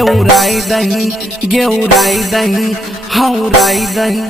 गेउराई दही गेउराई दही हौराई दही।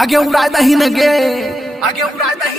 आगे उड़ाई दही न गे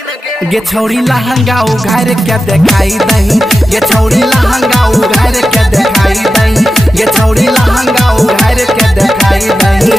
न गे छौड़ी लहंगा उघार के देखाई दही गे छौड़ी लहंगा उघार के देखाई दही गे छौड़ी लहंगा उघार के देखाई दही।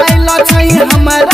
आइलो छै हमरा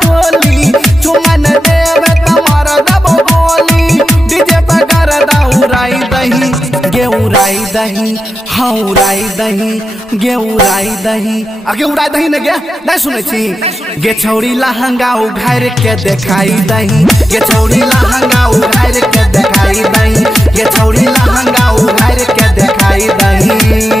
दही गेउराई दही हौराई दही गेउराई दही। आ गेउराई दही न गे? नहीं सुनै छी। गे छौरी लहंगा उघार के देखाई दही। गे छौरी लहंगा उघार के देखाई दही। गे छौरी लहंगा उघार के देखाई दही।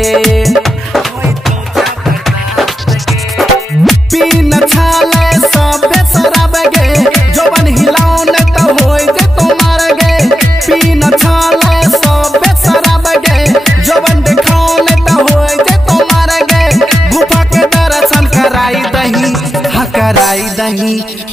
ज़बरदस्त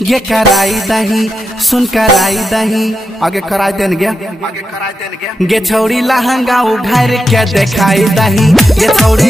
ये कराई दही सुन कराई दही। आगे कराई देन गया। आगे कराई देन गे गे छौड़ी लहंगा उघार के दिखाई दही। गे छौड़ी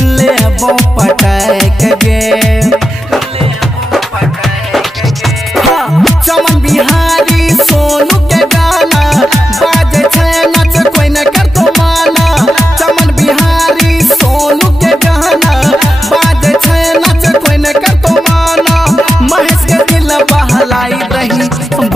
ले पटाए गे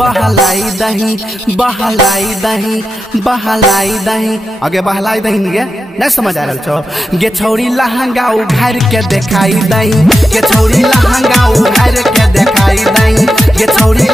बहलाई दही बहलाई दही बहलाई दही। आगे बहलाई दही नहीं नहीं समझ आ रहा छो। गे छौड़ी लहंगा उघार के देखाई दही, गे छौड़ी लहंगा उघार के देखाई दही, गे छौड़ी